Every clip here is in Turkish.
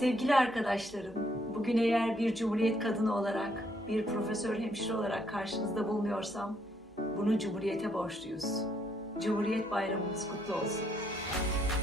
Sevgili arkadaşlarım, bugün eğer bir cumhuriyet kadını olarak, bir profesör hemşire olarak karşınızda bulunuyorsam, bunu cumhuriyete borçluyuz. Cumhuriyet bayramımız kutlu olsun.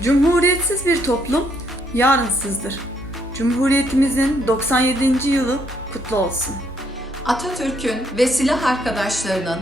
Cumhuriyetsiz bir toplum yarınsızdır. Cumhuriyetimizin 97. yılı kutlu olsun. Atatürk'ün ve silah arkadaşlarının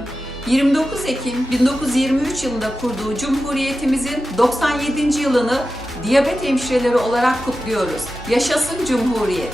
29 Ekim 1923 yılında kurduğu Cumhuriyetimizin 97. yılını diyabet hemşireleri olarak kutluyoruz. Yaşasın Cumhuriyet!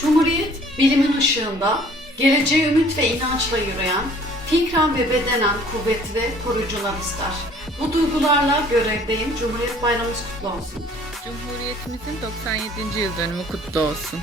Cumhuriyet bilimin ışığında, geleceğe ümit ve inançla yürüyen, fikren ve bedenen kuvvetli koruyucular ister. Bu duygularla görevdeyim. Cumhuriyet Bayramımız kutlu olsun. Cumhuriyetimizin 97. yıl dönümü kutlu olsun.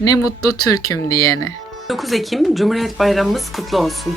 Ne mutlu Türk'üm diyene. 9 Ekim Cumhuriyet Bayramımız kutlu olsun.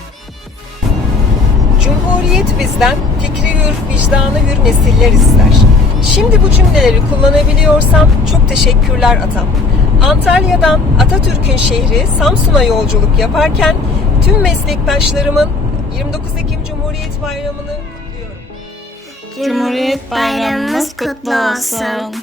Cumhuriyet bizden fikri hür, vicdanı hür nesiller ister. Şimdi bu cümleleri kullanabiliyorsam çok teşekkürler atam. Antalya'dan Atatürk'ün şehri Samsun'a yolculuk yaparken tüm meslektaşlarımın 29 Ekim Cumhuriyet Bayramı'nı kutluyorum. Cumhuriyet Bayramımız kutlu olsun.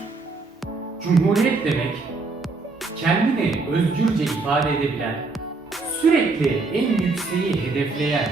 Cumhuriyet demek, kendini özgürce ifade edebilen, sürekli en yükseği hedefleyen,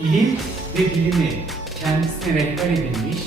ilim ve bilimi kendisine rehber edinmiş,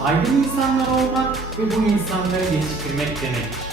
aydın insanlar olmak ve bu insanları yetiştirmek demektir.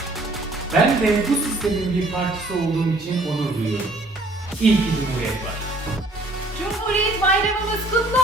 Ben de bu sistemin bir parçası olduğum için onur duyuyorum. İyi ki Cumhuriyet var. Cumhuriyet Bayramımız kutlu